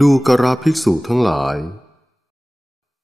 ดูกราภิกษุทั้งหลาย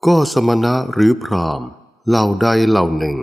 ก็สมณะหรือพรามเหล่าใดเหล่าหนึ่ง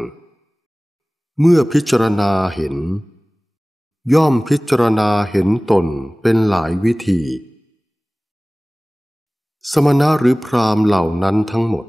เมื่อพิจารณาเห็น ย่อมพิจารณาเห็นตนเป็นหลายวิธี สมณะหรือพรามเหล่านั้นทั้งหมด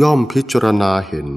ย่อมพิจารณาเห็น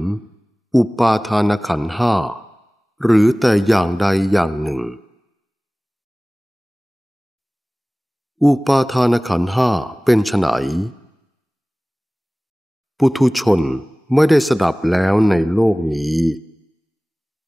อุปาทานขันห้าหรือแต่อย่างใดอย่างหนึ่ง อุปาทานขันห้าเป็นไฉนปุถุชนไม่ได้สดับแล้วในโลกนี้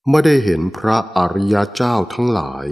ไม่ได้เห็นพระอริยเจ้าทั้งหลาย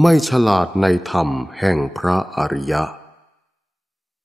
ไม่ฉลาดในธรรมแห่งพระอริยะ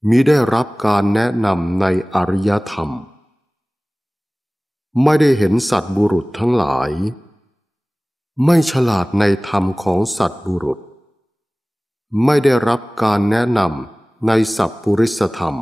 มิได้รับการแนะนำในอริยธรรม ไม่ได้เห็นสัตบุรุษทั้งหลาย ไม่ฉลาดในธรรมของสัตบุรุษ ไม่ได้รับการแนะนำในสัพปุริสธรรม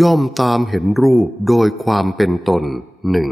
ย่อมตามเห็นรูปโดยความเป็นตนหนึ่ง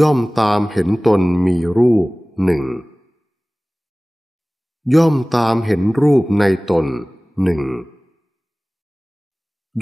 ย่อมตามเห็นตนมีรูปหนึ่งย่อมตามเห็นรูปในตนหนึ่ง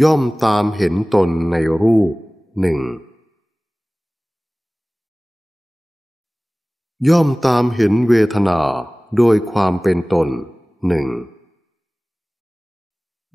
ย่อมตามเห็นตนในรูปหนึ่ง ย่อมตามเห็นเวทนาโดยความเป็นตนหนึ่ง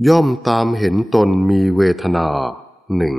ย่อมตามเห็นตนมีเวทนาหนึ่ง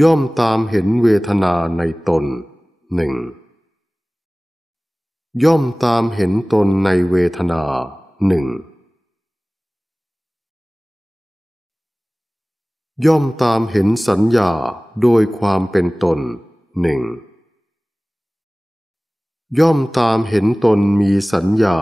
ย่อมตามเห็นเวทนาในตนหนึ่งย่อมตามเห็นตนในเวทนาหนึ่งย่อมตามเห็นสัญญาโดยความเป็นตนหนึ่ง ย่อมตามเห็นตนมีสัญญา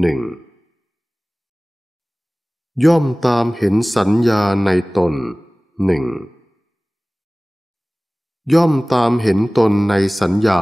หนึ่งย่อมตามเห็นสัญญาในตนหนึ่งย่อมตามเห็นตนในสัญญา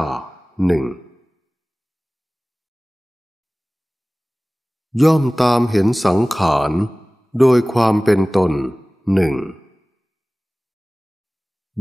หนึ่งย่อมตามเห็นสังขารโดยความเป็นตนหนึ่ง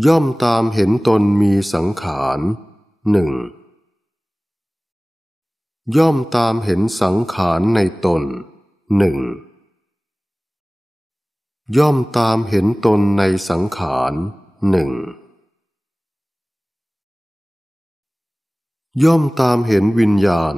ย่อมตามเห็นตนมีสังขารหนึ่ง ย่อมตามเห็นสังขารในตนหนึ่งย่อมตามเห็นตนในสังขารหนึ่งย่อมตามเห็นวิญญาณ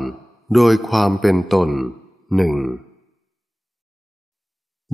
โดยความเป็นตนหนึ่ง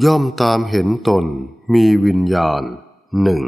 ย่อมตามเห็นตนมีวิญญาณหนึ่ง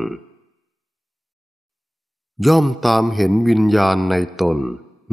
ย่อมตามเห็นวิญญาณในตน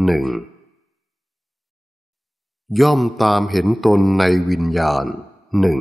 หนึ่ง ย่อมตามเห็นตนในวิญญาณหนึ่ง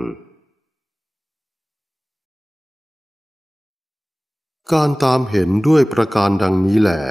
การตามเห็นด้วยประการดังนี้แหละ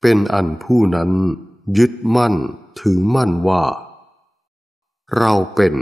เป็นอันผู้นั้นยึดมั่นถือมั่นว่า เราเป็น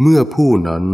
เมื่อผู้นั้น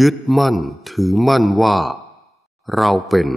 ยึดมั่นถือมั่นว่า เราเป็น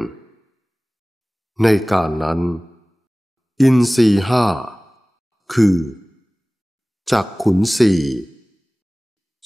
ในการนั้น อินทรีห้า คือ จักขุนสี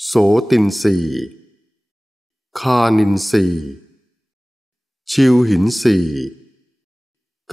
โสตินสีคานินสีชิวหินสี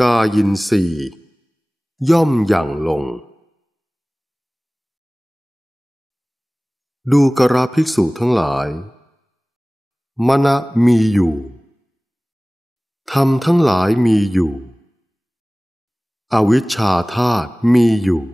กายินสีย่อมอย่างลง ดูกราภิกษุทั้งหลาย มณะมีอยู่ธรรมทั้งหลายมีอยู่ อวิชชาธาตุมีอยู่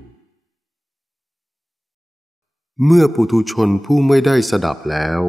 เมื่อปุถุชนผู้ไม่ได้สดับแล้ว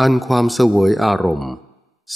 อันความเสวยอารมณ์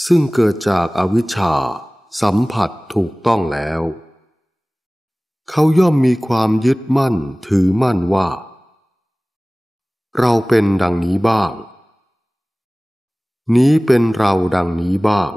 ซึ่งเกิดจากอาวิชชา สัมผัสถูกต้องแล้ว เขาย่อมมีความยึดมั่นถือมั่นว่า เราเป็นดังนี้บ้าง นี้เป็นเราดังนี้บ้าง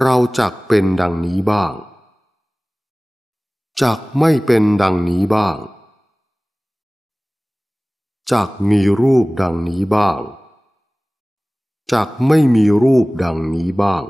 เราจักเป็นดังนี้บ้างจักไม่เป็นดังนี้บ้าง จักมีรูปดังนี้บ้างจักไม่มีรูปดังนี้บ้าง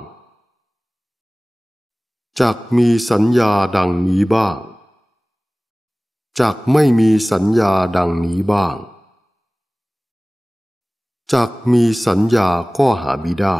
จักมีสัญญาดังนี้บ้างจักไม่มีสัญญาดังนี้บ้างจักมีสัญญาก็หามิได้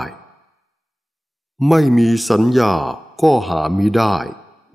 ไม่มีสัญญาก็หามิได้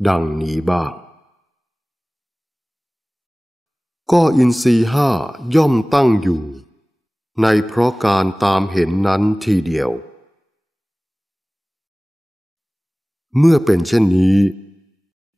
ดังนี้บ้าง ก็อินทรีห้าย่อมตั้งอยู่ ในเพราะการตามเห็นนั้นทีเดียว เมื่อเป็นเช่นนี้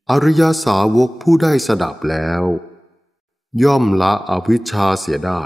อริยสาวกผู้ได้สดับแล้ว ย่อมละอวิชชาเสียได้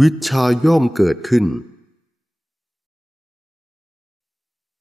วิชาย่อมเกิดขึ้น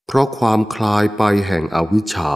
เพราะความคลายไปแห่งอวิชชา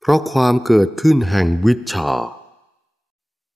เพราะความเกิดขึ้นแห่งวิชา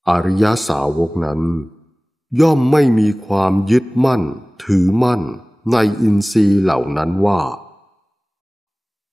อริยสาวกนั้น ย่อมไม่มีความยึดมั่น ถือมั่นในอินทรีย์เหล่านั้นว่า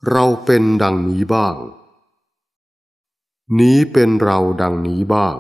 เราเป็นดังนี้บ้าง นี้เป็นเราดังนี้บ้าง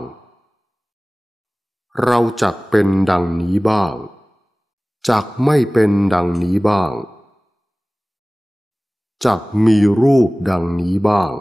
เราจักเป็นดังนี้บ้างจักไม่เป็นดังนี้บ้างจักมีรูปดังนี้บ้าง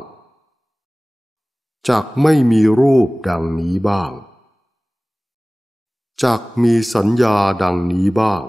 จักไม่มีรูปดังนี้บ้าง จักมีสัญญาดังนี้บ้าง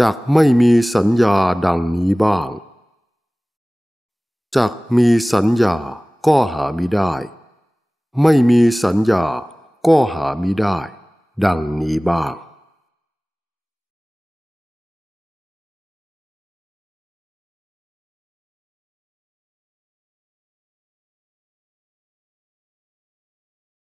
จักไม่มีสัญญาดังนี้บ้าง จักมีสัญญาก็หามิได้ ไม่มีสัญญาก็หามิได้ ดังนี้บ้าง